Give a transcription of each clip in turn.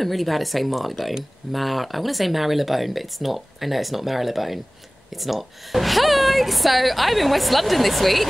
I'm really bad at saying Marylebone. Mar I want to say Marylebone, but it's not. I know it's not Marylebone. It's not. Hi! So I'm in West London this week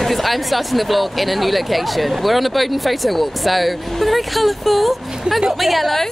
because I'm starting the vlog in a new location. We're on a Boden photo walk, so we're very colourful. I've got my yellow.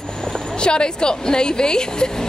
Sade's got navy.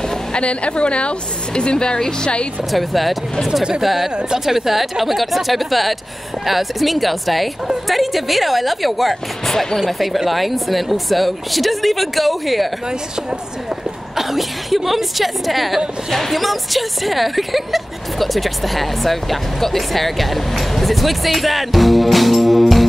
And then everyone else is in various shades. October 3rd. It's October 3rd. It's October 3rd. Oh my god, it's October 3rd. Uh, so it's Mean Girls Day. Danny DeVito, I love your work. It's like one of my favourite lines. And then also, she doesn't even go here. Nice chest hair. Oh yeah, your mum's chest hair. Your mum's chest hair. I've got to address the hair, so yeah, got this hair again because it's wig season.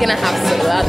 Gonna have some lunch.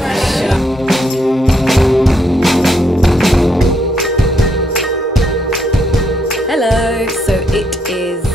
Hello, so it is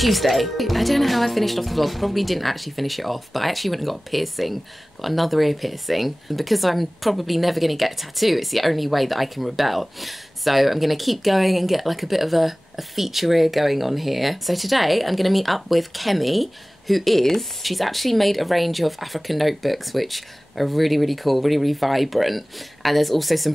Tuesday. I don't know how I finished off the vlog, probably didn't actually finish it off, but I actually went and got a piercing, got another ear piercing. And because I'm probably never going to get a tattoo, it's the only way that I can rebel. So I'm going to keep going and get like a bit of a, a feature ear going on here. So today I'm going to meet up with Kemi, who is, she's actually made a range of African notebooks, which are really, really cool, really, really vibrant. And there's also some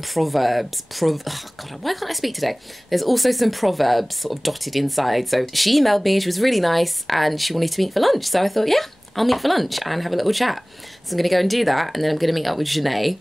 proverbs. Prov- oh God, why can't I speak today? There's also some proverbs sort of dotted inside. So she emailed me, she was really nice, and she wanted to meet for lunch. So I thought, yeah, I'll meet for lunch and have a little chat. So I'm going to go and do that, and then I'm going to meet up with Ghenet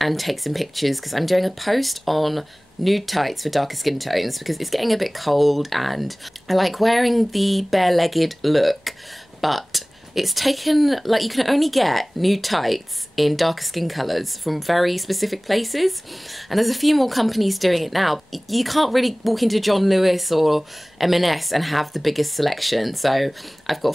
and take some pictures because I'm doing a post on nude tights for darker skin tones because it's getting a bit cold and I like wearing the bare-legged look, but it's taken like you can only get nude tights in darker skin colours from very specific places. And there's a few more companies doing it now. You can't really walk into john lewis or m&s and have the biggest selection. So i've got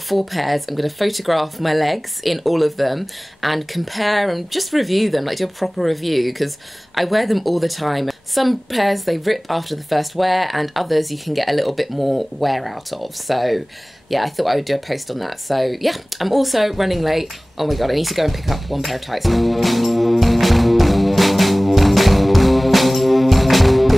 four pairs. I'm going to photograph my legs in all of them and compare and just review them like do a proper review because i wear them all the time some pairs they rip after the first wear and others you can get a little bit more wear out of so yeah, I thought I would do a post on that. So yeah, I'm also running late. Oh my god, I need to go and pick up one pair of tights. So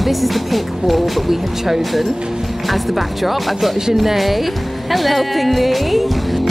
this is the pink wall that we have chosen as the backdrop. I've got Ghenet helping me.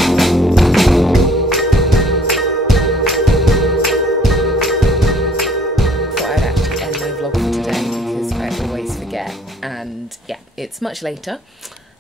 It's much later.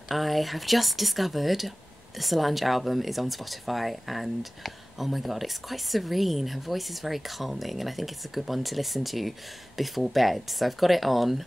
I have just discovered the Solange album is on Spotify and oh my god, it's quite serene. Her voice is very calming and I think it's a good one to listen to before bed. So I've got it on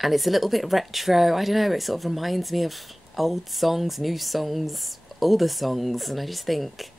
and it's a little bit retro. I don't know, it sort of reminds me of old songs, new songs, all the songs and I just think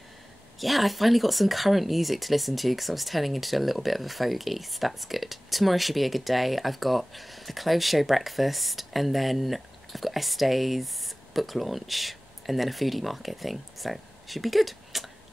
yeah, I finally got some current music to listen to because I was turning into a little bit of a fogey, so that's good. Tomorrow should be a good day. I've got the clothes show breakfast and then I've got Estee's book launch and then a foodie market thing. So should be good.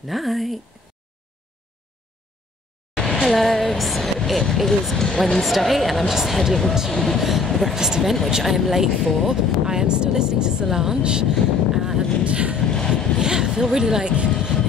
Night. Hello, so it is Wednesday and I'm just heading to the breakfast event which I am late for. I am still listening to Solange and yeah, I feel really like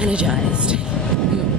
energized.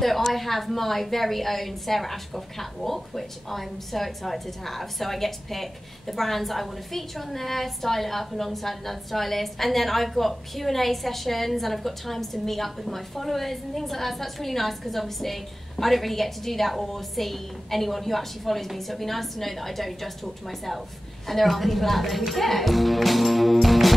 So I have my very own Sarah Ashcroft catwalk, which I'm so excited to have. So I get to pick the brands that I want to feature on there, style it up alongside another stylist, and then I've got Q and A sessions, and I've got times to meet up with my followers and things like that. So that's really nice because obviously I don't really get to do that or see anyone who actually follows me. So it'd be nice to know that I don't just talk to myself, and there are people out there who care.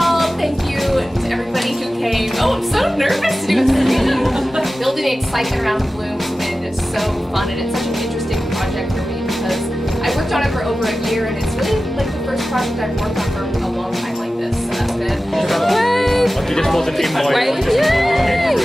First all, thank you to everybody who came. Oh, I'm so nervous to do this. Building excitement around Bloom has been so fun, and it's such an interesting project for me because I worked on it for over a year, and it's really like the first project I've worked on for a long time like this, so that's good. Wave! Du just wasn't in! Yay!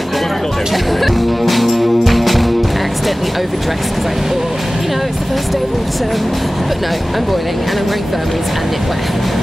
I accidentally overdressed because I thought, you know, it's the first day of autumn. But no, I'm boiling and I'm wearing thermals and knitwear.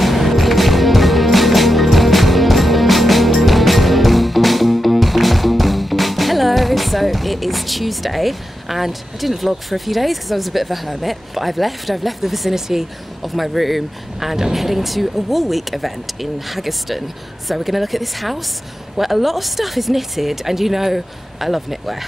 So it is Tuesday and I didn't vlog for a few days because I was a bit of a hermit, but I've left, I've left the vicinity of my room and I'm heading to a Wool Week event in Haggerston. So we're going to look at this house where a lot of stuff is knitted and you know I love knitwear.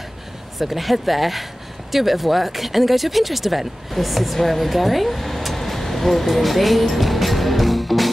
So I'm going to head there, do a bit of work and then go to a Pinterest event. This is where we're going, Wool B&B.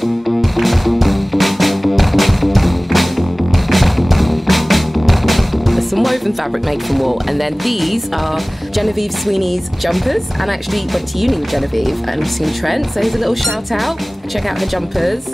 Some fabric made from wool. And then these are Genevieve Sweeney's jumpers. And I actually went to uni with Genevieve and seen Trent. So here's a little shout out. Check out her jumpers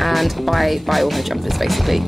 and buy buy all her jumpers basically.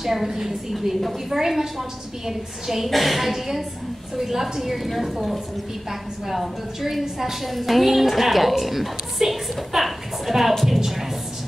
Share with you this evening, but we very much wanted to be an exchange of ideas, so we'd love to hear your thoughts and feedback as well. both during the sessions, Playing read a out game. six facts about Pinterest.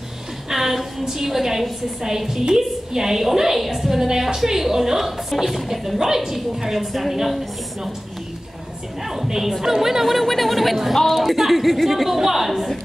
And you are going to say please, yay or nay, as to whether they are true or not. And if you get them right, you can carry on standing up. And if not, you can sit down, please. I want to win, I want to win, I want to win. Oh, on fact number one,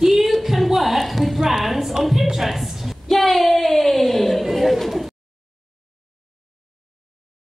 you can work with brands on Pinterest. Yay!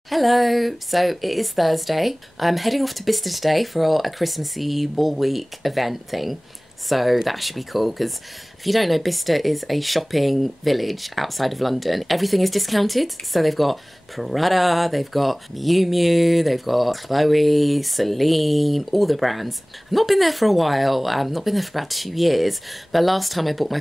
Hello, so it is Thursday. I'm heading off to Bicester today for a Christmassy Wool Week event thing. So that should be cool because if you don't know, Bicester is a shopping village outside of London. Everything is discounted. So they've got Prada, they've got Miu Miu, they've got Chloe, Celine, all the brands. I've not been there for a while. I've not been there for about two years. But last time I bought my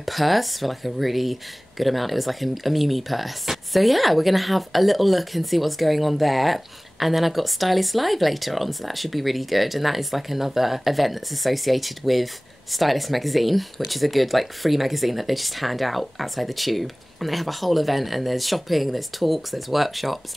purse for like a really good amount. It was like a, a Miu purse. So yeah, we're gonna have a little look and see what's going on there. And then I've got Stylist Live later on, so that should be really good. And that is like another event that's associated with Stylist Magazine, which is a good like free magazine that they just hand out outside the tube. And they have a whole event and there's shopping, there's talks, there's workshops.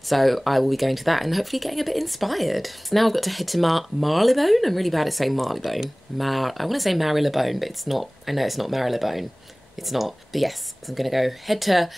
So I will be going to that and hopefully getting a bit inspired. So now I've got to head to Mar- Marylebone. I'm really bad at saying Marylebone. Mar- I want to say Marylebone, but it's not. I know it's not Marylebone. It's not. But yes, so I'm going to go head to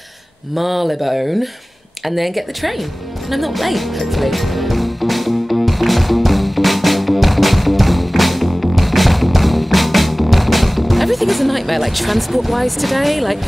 Marylebone and then get the train. And I'm not late, hopefully. Everything is a nightmare, like transport wise today. Like,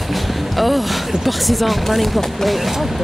oh, the buses aren't running properly. Oh,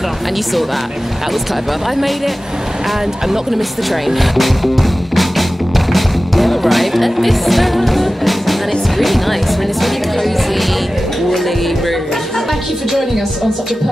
God. And you saw that. That was clever. I made it, and I'm not going to miss the train. We've arrived at Bicester,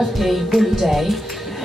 perfectly woolly day,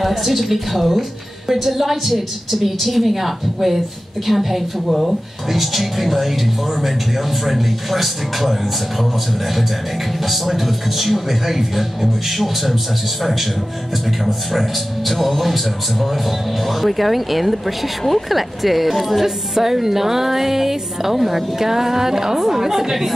uh, suitably cold. We're delighted to be teaming up with the Campaign for Wool. These cheaply made, environmentally unfriendly plastic clothes are part of an epidemic, a cycle of consumer behaviour in which short-term satisfaction has become a threat to our long-term survival. We're going in the British Wool Collective. Just so nice. Oh my god. Oh, look at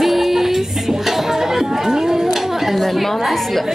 these. Ooh, and then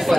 for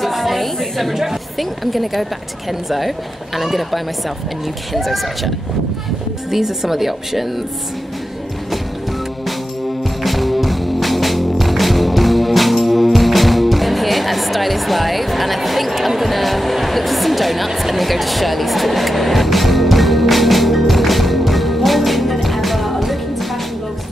Disney. I think I'm gonna go back to Kenzo and I'm gonna buy myself a new Kenzo sweatshirt. So these are some of the options.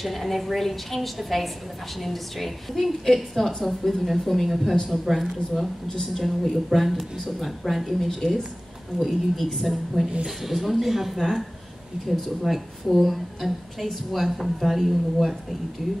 Style inspiration, and they've really changed the face of the fashion industry. I think it starts off with you know forming a personal brand as well, and just in general what your brand, your sort of like brand image is, and what your unique selling point is. So as long as you have that, you can sort of like form and place worth and value on the work that you do.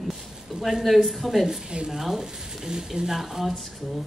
when those comments came out in, in that article,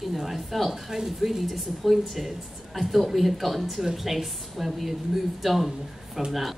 you know, I felt kind of really disappointed. I thought we had gotten to a place where we had moved on from that.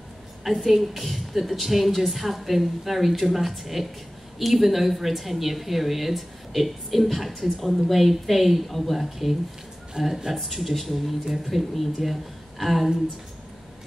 I think that the changes have been very dramatic, even over a 10 year period. It's impacted on the way they are working, uh, that's traditional media, print media, and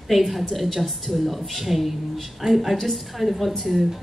they've had to adjust to a lot of change. I, I just kind of want to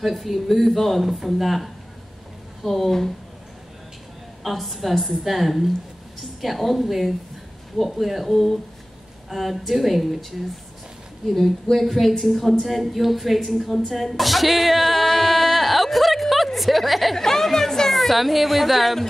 hopefully move on from that whole us versus them. Just get on with what we're all uh, doing, which is, you know, we're creating content, you're creating content. Cheer! Oh god, I can't do it. Oh, so I'm here with um,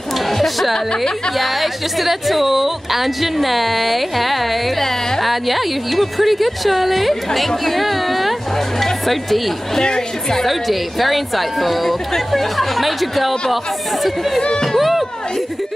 Shirley. Yeah, she just did a talk. And Ghenet. Hey. And yeah, you, you were pretty good, Shirley. Thank you. Yeah. So deep. Very insightful. So deep. Very insightful. Major girl boss. Woo!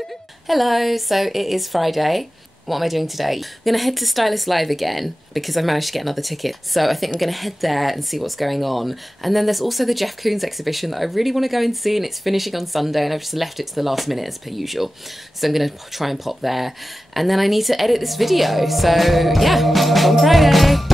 Hello. So it is Friday. What am I doing today? I'm going to head to Stylist Live again because I managed to get another ticket. So I think I'm going to head there and see what's going on. And then there's also the Jeff Koons exhibition that I really want to go and see, and it's finishing on Sunday, and I've just left it to the last minute as per usual. So I'm going to try and pop there. And then I need to edit this video. So yeah, on Friday.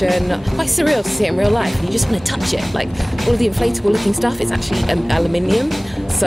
Cool quite surreal to see it in real life, you just want to touch it. Like all of the inflatable looking stuff is actually um, aluminium, so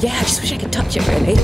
yeah, I just wish I could touch it really.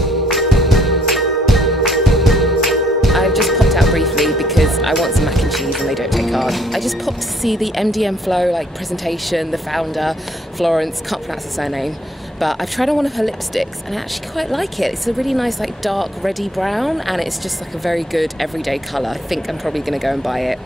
I've just popped out briefly because I want some mac and cheese and they don't take card. I just popped to see the MDM Flow like presentation, the founder, Florence, can't pronounce her surname, but I've tried on one of her lipsticks and I actually quite like it. It's a really nice like dark reddy brown and it's just like a very good everyday colour. I think I'm probably going to go and buy it.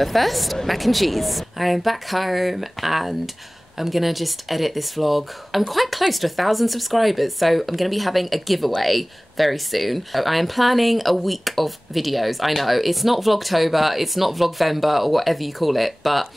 But first, mac and cheese. I am back home and I'm gonna just edit this vlog. I'm quite close to a thousand subscribers, so I'm gonna be having a giveaway very soon. I am planning a week of videos. I know it's not Vlogtober, it's not Vlogvember or whatever you call it, but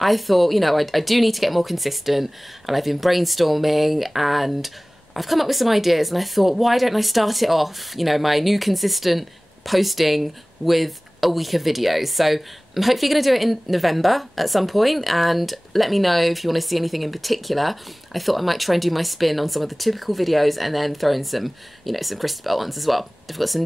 I thought, you know, I, I do need to get more consistent and I've been brainstorming and I've come up with some ideas and I thought, why don't I start it off, you know, my new consistent posting with a week of videos. So I'm hopefully going to do it in November at some point and let me know if you want to see anything in particular. I thought I might try and do my spin on some of the typical videos and then throw in some, you know, some Kristabel ones as well. I've got some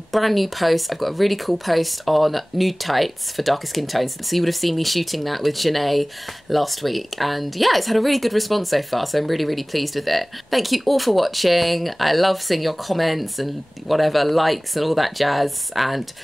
brand new posts. I've got a really cool post on nude tights for darker skin tones. So you would have seen me shooting that with Ghenet last week. And yeah, it's had a really good response so far. So I'm really, really pleased with it. Thank you all for watching. I love seeing your comments and whatever likes and all that jazz. And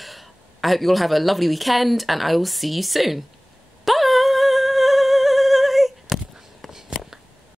I hope you all have a lovely weekend and I will see you soon.